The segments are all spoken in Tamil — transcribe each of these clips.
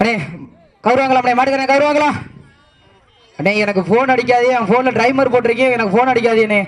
அண்ணே கவுருவாங்களா அண்ணே மாட்டுக்கிறேன் கவுருவாங்களா அண்ணே எனக்கு ஃபோன் அடிக்காதே என் ஃபோனில் டைமர் போட்டிருக்கேன் எனக்கு ஃபோன் அடிக்காதே அண்ணே.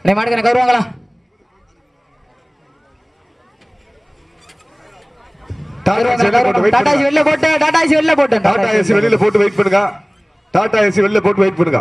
அண்ணே மாட்டுக்கிறேன் கவுருவாங்களா டாடா ஏசி வெளில போட்டு டாடா ஏசி. வெளில போட்டு டாடா ஏசி வெளில வெளியில போட்டு வெயிட் பண்ணுங்க. டாடா ஏசி வெளியில போட்டு வெயிட் பண்ணுங்க.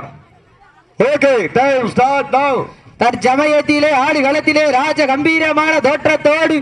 ஓகே டைம் ஸ்டார்ட் நவ தற்சமயத்திலே ஆடு களத்திலே ராஜ கம்பீரமான தோற்றத்தோடு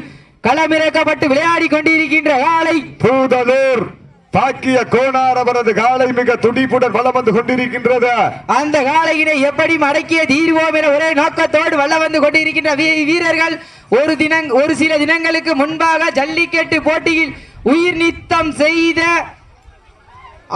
களமிறக்கப்பட்டு விளையாடி கொண்டிருக்கின்ற காலை பூதலூர் பாக்கிய கோணார் அவரது காலை மிக துடிப்புடன் வலம் வந்து கொண்டிருக்கின்றது. அந்த காளையினை எப்படி மடக்கிய தீர்வோம் என ஒரே நோக்கத்தோடு வல்ல வந்து கொண்டிருக்கின்ற வீரர்கள் ஒரு தினங் ஒரு சில தினங்களுக்கு முன்பாக ஜல்லிக்கட்டு போட்டியில் உயிர் நித்தம் செய்த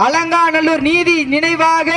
அலங்காநல்லூர் நீதி நினைவாக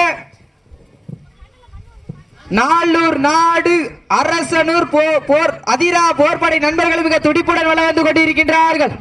நாளூர் நாடு அரசனூர் போர் அதிரா போர்படை நண்பர்கள் மிக துடிப்புடன் வளம் வந்து கொண்டிருக்கின்றார்கள்.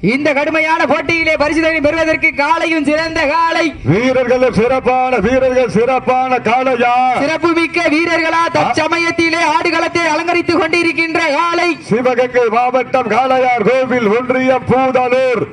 இந்த கடுமையான போட்டியிலே பரிசுதனை பெறுவதற்கு காலையும் சிறந்த காலை. வீரர்களும் சிறப்பான வீரர்கள் சிறப்பான காளையா சிறப்பு மிக்க வீரர்களா தற்சமயத்திலே ஆடுகளத்தை அலங்கரித்துக் கொண்டிருக்கின்ற காலை. சிவகங்கை மாவட்டம் காளையார் கோவில் ஒன்றியம் பூதலூர்.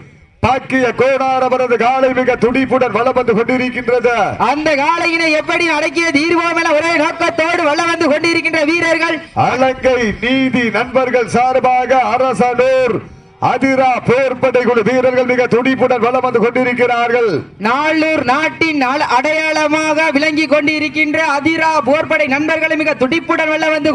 பாக்கிய கோணார் அவரது காலை மிக துடிப்புடன் வலம் வந்து கொண்டிருக்கின்றது. அந்த காளையினை எப்படி அடக்கிய தீர்வோம் என ஒரே நோக்கத்தோடு வல்ல வந்து கொண்டிருக்கின்ற வீரர்கள்? அலங்கை நீதி நண்பர்கள் சார்பாக அரசனூர் அதிரா போர்படை குழு வீரர்கள் மிக துடிப்புடன் வலம் வந்து கொண்டிருக்கிறார்கள். நாளூர் நாட்டின் அடையாளமாக விளங்கி கொண்டிருக்கின்ற அதிரா போர்படை நண்பர்கள் மிக துடிப்புடன் வல்ல வந்து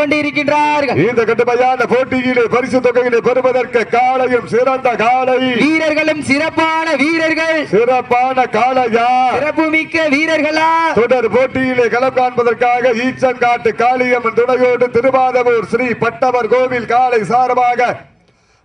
கொண்டிருக்கின்றார்கள். இந்த கடுமையான போட்டியிலே பரிசு தொகையிலே பெறுவதற்கு காலையும் சிறந்த காலை வீரர்களும் சிறப்பான வீரர்கள். சிறப்பான காளையா? சிறப்பு மிக்க வீரர்களா? தொடர் போட்டியிலே களம் காண்பதற்காக ஈச்சங்காட்டு காளியம்மன் துணையோடு திருவாதவூர் ஸ்ரீ பட்டவர் கோவில் காலை சார்பாக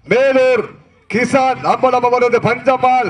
மேலூர் கிசான் அம்பலம் அவரது பஞ்சம்மாள்?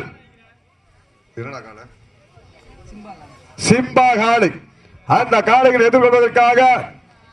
சிம்பா காளை. அந்த காளைகளை எதிர்கொள்வதற்காக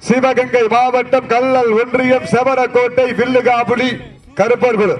சிவகங்கை மாவட்டம் கல்லல் ஒன்றியம் செவரக்கோட்டை வில்லுகாபுலி கருப்பர்குழு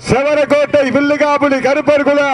செவரக்கோட்டை வில்லுகாபுலி கருப்பர்குழு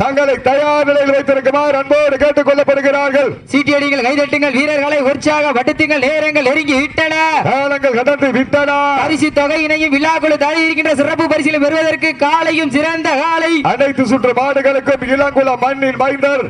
தங்களை தயார் நிலையில் வைத்திருக்குமாறு அன்போடு கேட்டுக் கொள்ளப்படுகிறார்கள். சீட்டியடிகள் கைதட்டுங்கள் வீரர்களை உற்சாகப்படுத்துங்கள் நேரங்கள் நெருங்கி விட்டன. காலங்கள் கடந்து விட்டன. பரிசு தொகையினையும் விழாக்குழு தழி இருக்கின்ற சிறப்பு பரிசிலை பெறுவதற்கு காலையும் சிறந்த காலை. அனைத்து சுற்று மாடுகளுக்கும் இளங்குளம் மண்ணின் மைந்தர்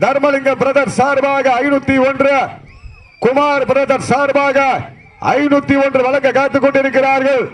தர்மலிங்கம் பிரதர் சார்பாக ஐநூத்தி ஒன்று குமார் பிரதர் சார்பாக ஐநூத்தி ஒன்று வழங்க காத்துக் கொண்டிருக்கிறார்கள்.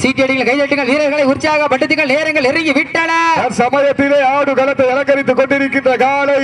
சீட்டியடிகள் கைதட்டுங்கள் வீரர்களை உற்சாகப்படுத்துங்கள் நேரங்கள் நெருங்கி விட்டன. சமயத்திலே ஆடு களத்தை அலங்கரித்துக் கொண்டிருக்கின்ற காலை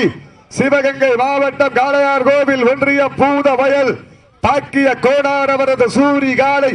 சிவகங்கை மாவட்டம் காளையார் கோவில் ஒன்றியம் பூத வயல் பாக்கிய கோணார் அவரது சூரி காலை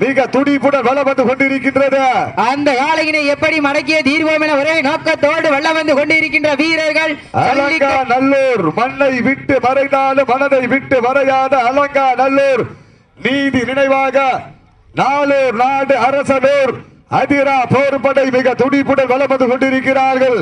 மிக துடிப்புடன் வந்து கொண்டிருக்கின்றது. அந்த காலையினை எப்படி மடக்கிய தீர்வோம் என ஒரே நோக்கத்தோடு வந்து கொண்டிருக்கின்ற வீரர்கள் அலங்கா நல்லூர் மண்ணை விட்டு மறைந்தாலும் மனதை விட்டு மறையாத அலங்கா நல்லூர். நீதி நினைவாக நாளூர் நாடு அரசனூர் அதிரா போர்படை மிக துடிப்புடன் வளர்ந்து வந்து கொண்டிருக்கிறார்கள்.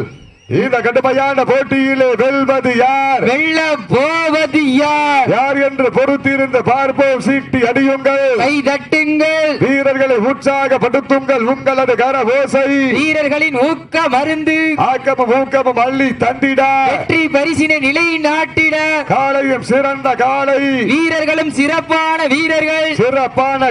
இந்த கடுமையான போட்டியிலே வெல்வது யார்? வெல்ல போவது யார்? யார் என்று பொறுத்திருந்து பார்ப்போம். சீட்டி அடியுங்கள். கை தட்டுங்கள் வீரர்களை உற்சாகப்படுத்துங்கள். உங்களது கர ஓசை வீரர்களின் ஊக்க மருந்து. ஆக்கமும் ஊக்கமும் அள்ளி தந்திடா. வெற்றி பரிசினை நிலை நாட்டிட. காலையும் சிறந்த காலை வீரர்களும் சிறப்பான வீரர்கள். சிறப்பான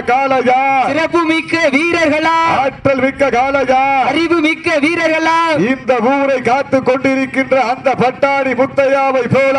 காளையா? சிறப்பு மிக்க வீரர்களா? ஆற்றல் மிக்க காளையா? அறிவு மிக்க வீரர்களா? இந்த ஊரை காத்து கொண்டிருக்கின்ற அந்த பட்டாணி முத்தையாவை போல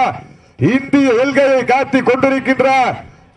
இந்திய எல்கையை காத்து கொண்டிருக்கின்ற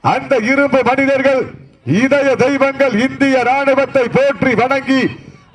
அந்த இரும்பு மனிதர்கள் இதய தெய்வங்கள் இந்திய ராணுவத்தை போற்றி வணங்கி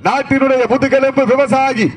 நாட்டினுடைய முதுகெலும்பு விவசாயி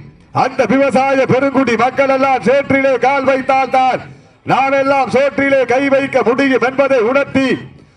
அந்த விவசாய பெருங்குடி மக்கள் எல்லாம் சேற்றிலே கால் வைத்தால் தான் நாமெல்லாம் சோற்றிலே கை வைக்க முடியும் என்பதை உணர்த்தி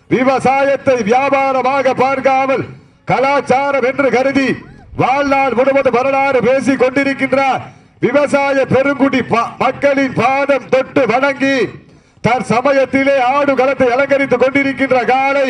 விவசாயத்தை வியாபாரமாக பார்க்காமல் கலாச்சாரம் என்று கருதி வாழ்நாள் முழுவதும் வரலாறு பேசிக் கொண்டிருக்கின்றார். விவசாய பெருங்குடி மக்களின் பாதம் தொட்டு வணங்கி தற்சமயத்திலே ஆடு களத்தை அலங்கரித்துக் கொண்டிருக்கின்ற காலை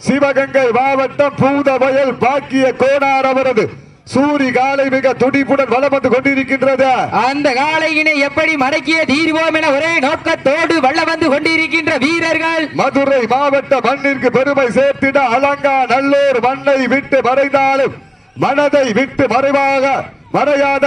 சிவகங்கை மாவட்டம் பூதவயல் பாக்கிய கோணார் அவரது. சூரி காலை மிக துடிப்புடன் வலம் வந்து கொண்டிருக்கின்றது. அந்த காளையினை எப்படி மடக்கிய தீர்வோம் என ஒரே நோக்கத்தோடு வல்ல வந்து கொண்டிருக்கின்ற வீரர்கள். மதுரை மாவட்ட மண்ணிற்கு பெருமை சேர்த்திட அலங்கா நல்லூர் மண்ணை விட்டு மறைந்தாலும் மனதை விட்டு மறைவாக மறையாத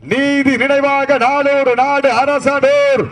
நீதி நினைவாக நாளூர் நாடு அரசனூர்.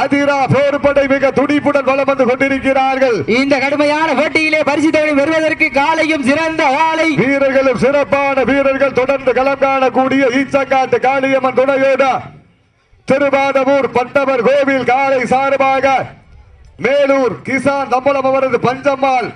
அதிரா போர்படை மிக துடிப்புடன் வலம் வந்து கொண்டிருக்கிறார்கள். இந்த கடுமையான போட்டியிலே பரிசு தொகை பெறுவதற்கு காலையும் சிறந்த காலை வீரர்களும் சிறப்பான வீரர்கள் தொடர்ந்து களம் காணக்கூடிய ஈச்சங்காட்டு காளியம்மன் துணையோடு திருவாதவூர் பட்டவர் கோவில் காலை சார்பாக மேலூர் கிசான் தம்பலம் அவரது பஞ்சம்மாள்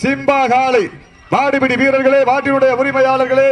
சிம்பா காலை மாடிபிடி வீரர்களே மாட்டினுடைய உரிமையாளர்களே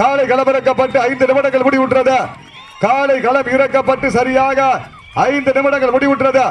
காலை களமிறக்கப்பட்டு ஐந்து நிமிடங்கள் முடிவுற்றது. காலை களம் இறக்கப்பட்டு சரியாக ஐந்து நிமிடங்கள் முடிவுற்றது.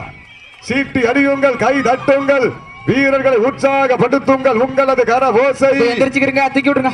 சீட்டி அடியுங்கள் கை தட்டுங்கள் வீரர்களை உற்சாகப்படுத்துங்கள் உங்களது கர ஓசை. எந்திரிச்சுக்கிறீங்க தூக்கி விடுங்க.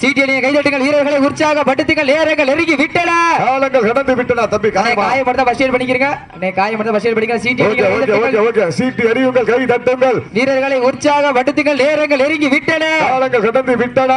சீட்டியடிய கைதட்டுங்கள் வீரர்களை உற்சாகப்படுத்துங்கள் ஏறங்கள் நெருங்கி விட்டன. காலங்கள் கடந்து விட்டன தம்பி காயப்படுத்த பஸ் ஏறி பண்ணிக்கிறீங்க? அண்ணே, காயப்படுத்த பஸ் ஏறி பண்ணிக்கிறேன் சீட்டி ஓகே ஓகே சீட்டி அடியுங்கள் கை தட்டுங்கள். வீரர்களை உற்சாகப்படுத்துங்கள் நேரங்கள் நெருங்கி விட்டன. காலங்கள் கடந்து விட்டன.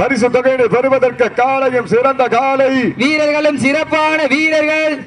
பரிசு தொகையினை பெறுவதற்கு காலையும் சிறந்த காலை. வீரர்களும் சிறப்பான வீரர்கள்.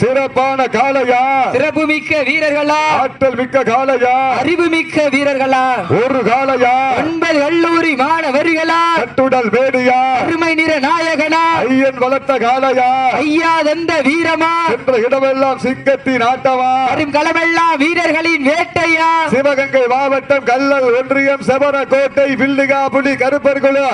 சிறப்பான காளையா? சிறப்பு மிக்க வீரர்களா? ஆற்றல் மிக்க காளையா? அறிவு மிக்க வீரர்களா? ஒரு காளையா? ஒன்பது கல்லூரி மாணவர்களா? கட்டுடல் வேடியா அருமை நிற நாயகனா? ஐயன் வளர்த்த காளையா? ஐயா தந்த வீரமா? என்ற இடமெல்லாம் சிங்கத்தின் ஆட்டமா வரும் களமெல்லாம் வீரர்களின் வேட்டையா? சிவகங்கை மாவட்டம் கல்லல் ஒன்றியம் செவரக்கோட்டை வில்லிகாபுலி கருப்பர்குழு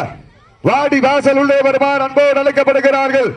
வாடி வாசல் உள்ளே வருமாறு அன்போடு அழைக்கப்படுகிறார்கள்.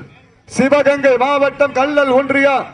சிவகங்கை மாவட்டம் கல்லல் ஒன்றியம்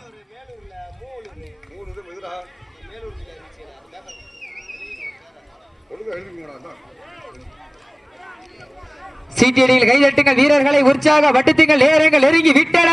சீட்டியடியில் கைதட்டுங்கள் வீரர்களை உற்சாகப்படுத்துங்கள் நேரங்கள் நெருங்கி விட்டன.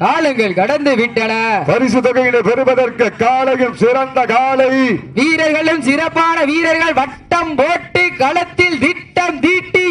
காலங்கள் கடந்து விட்டன. பரிசு தொகையினை பெறுவதற்கு காலையும் சிறந்த காலை. வீரர்களும் சிறப்பான வீரர்கள் வட்டம் போட்டு களத்தில் திட்டம் தீட்டி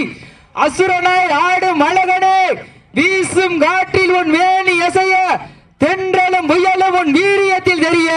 அசுரனாய் ஆடும் அழகனே. வீசும் காற்றில் உன் வேலி எசைய தென்றலும் புயலும் உன் வீரியத்தில் தெரிய.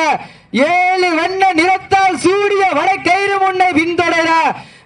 ஏழு வண்ண நிறத்தால் சூடிய வடக்கயிறு உன்னை பின்தொடர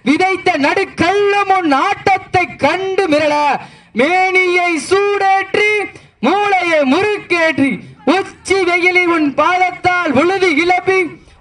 விதைத்த நடுக்கல்லும் உன் ஆட்டத்தை கண்டு மிரள. மேனியை சூடேற்றி மூளையை முறுக்கேற்றி. உச்சி வெயிலில் உன் பாதத்தால் உழுதி கிளப்பி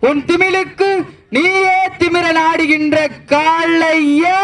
உன் திமிலுக்கு நீயே திமிரல் ஆடுகின்ற காலையா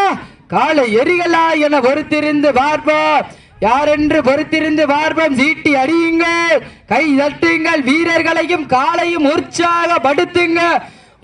காலை எரிகளா என பொறுத்திருந்து பார்ப்போம். யாரென்று பொறுத்திருந்து பார்ப்போம் சீட்டி அடியுங்கள். கை தட்டுங்கள் வீரர்களையும் காலையும் உற்சாகப்படுத்துங்க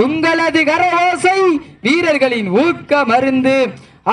உங்களது கரவோசை வீரர்களின் ஊக்க மருந்து.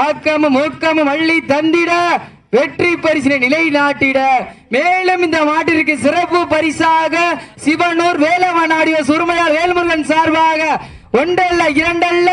ஆக்கமும் ஊக்கமும் அள்ளி தந்திட வெற்றி பரிசினை நிலைநாட்டிட. மேலும் இந்த மாட்டிற்கு சிறப்பு பரிசாக சிவனூர் வேலவனாடிய சுருமையார் வேல்முருகன் சார்பாக ஒன்றல்ல இரண்டல்ல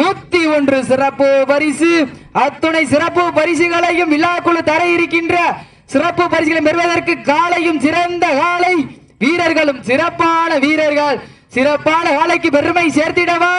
நூத்தி ஒன்று சிறப்பு பரிசு. அத்துணை சிறப்பு பரிசுகளையும் விழாக்குழு தர இருக்கின்ற சிறப்பு பரிசுகளை பெறுவதற்கு காலையும் சிறந்த காலை வீரர்களும் சிறப்பான வீரர்கள் சிறப்பான காலைக்கு பெருமை சேர்த்திடவா?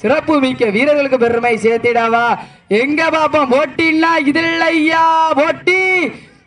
சிறப்பு மிக்க வீரர்களுக்கு பெருமை சேர்த்திடவா? எங்க பாப்போம் போட்டின்னா இதில் ஐயா போட்டி?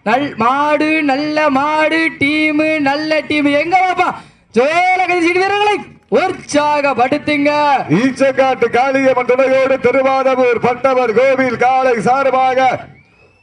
நல் மாடு நல்ல மாடு டீம் நல்ல டீம். எங்க பாப்போம் ஜோலகதி சீட்டு வீரர்களை உற்சாகப்படுத்துங்க. ஈச்சக்காட்டு காளியம்மன் துணையோடு திருவாதவூர் பட்டவர் கோவில் காலை சார்பாக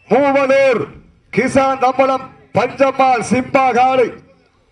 மூவலூர் கிசான் தம்பலம் பஞ்சம்மாள் சிப்பா காலை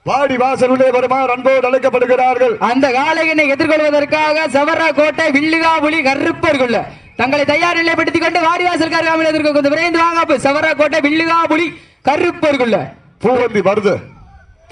வாடி வாசல் உள்ளே வருமாறு அன்போடு அழைக்கப்படுகிறார்கள். அந்த காளையனை எதிர்கொள்வதற்காக சவரா கோட்டை வில்லுகாபுலி கருப்பர்கள் தங்களை தயார் நிலைப்படுத்திக் கொண்டு வாடிவாசல் கருகாமல் எதிர்க்க கொஞ்சம் விரைந்து வாங்க சவரா கோட்டை வில்லுகாபுலி கருப்பர்கள் பூவந்தி மருது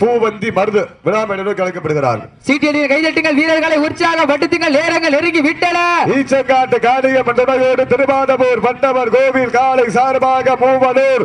பூவந்தி மருது விழாமேனருக்கு அழைக்கப்படுகிறார்கள் சீட்டியடியில் கைதட்டுங்கள் வீரர்களை உற்சாகப்படுத்துங்கள் நேரங்கள் நெருங்கி விட்டன. ஈச்சக்காட்டு காளியம்மன் துணையோடு திருவாதவூர் பட்டவர் கோவில் காலை சார்பாக மூவலூர்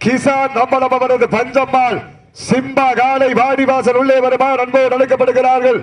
கிசான் நம்பலம் அவரது பஞ்சம்மாள். சிம்பா காலை வாடிவாசல் உள்ளே வருமாறு அன்போடு அழைக்கப்படுகிறார்கள்.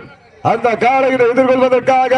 அந்த காலையினை எதிர்கொள்வதற்காக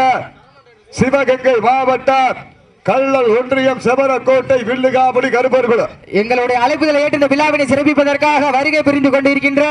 சிவகங்கை மாவட்டம் கள்ளல் ஒன்றியம் செவரக்கோட்டை வில்லுகாபுலி கருப்பர்கள் எங்களுடைய அழைப்புகளை ஏற்று இந்த விழாவினை சிறப்பிப்பதற்காக வருகை புரிந்து கொண்டிருக்கின்ற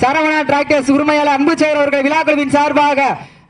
சரவணா டிராக்டர்ஸ் உரிமையாளர் அன்பு செயலர் அவர்கள் விழாக்குழுவின் சார்பாக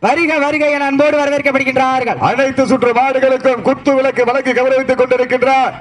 வருக வருக என அன்போடு வரவேற்கப்படுகின்றார்கள். அனைத்து சுற்று மாடுகளுக்கும் குத்து விளக்கு வழங்கி கௌரவித்துக் கொண்டிருக்கின்றார்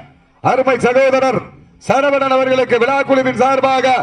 அருமை சகோதரர் சரவணன் அவர்களுக்கு விழா குழுவின் சார்பாக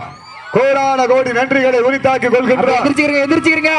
கோடான கோடி நன்றிகளை உரித்தாக்கிக் கொள்கின்றார். எதிர்ச்சிக்கிறங்க எதிர்ச்சிக்கிறங்க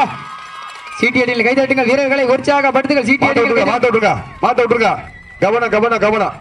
சீட்டியடியில் கைதட்டுங்கள் வீரர்களை உற்சாகப்படுத்துங்கள் விட்டுருங்க சீட்டியடியில் மாட்ட விட்டுருங்க மாட்ட விட்டுருங்க. கவனம் கவனம் கவனம்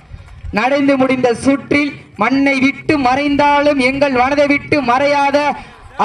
நடந்து முடிந்த சுற்றில் மண்ணை விட்டு மறைந்தாலும் எங்கள் மனதை விட்டு மறையாத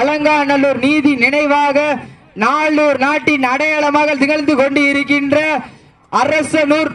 அலங்காநல்லூர் நீதி நினைவாக நாளூர் நாட்டின் அடையாளமாக திகழ்ந்து கொண்டு இருக்கின்ற அரசனூர்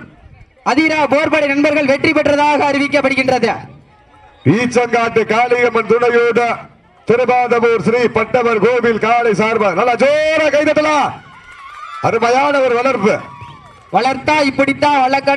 அதிரா போர்படை நண்பர்கள் வெற்றி பெற்றதாக அறிவிக்கப்படுகின்றது. ஈச்சங்காட்டு காளியம்மன் துணையோடு திருபாதபூர் ஸ்ரீ பட்டவர் கோவில் காலை சார்பா. நல்லா ஜோரா கைதட்டலாம். அருமையான ஒரு வளர்ப்பு. வளர்த்தா இப்படித்தான் வளர்க்க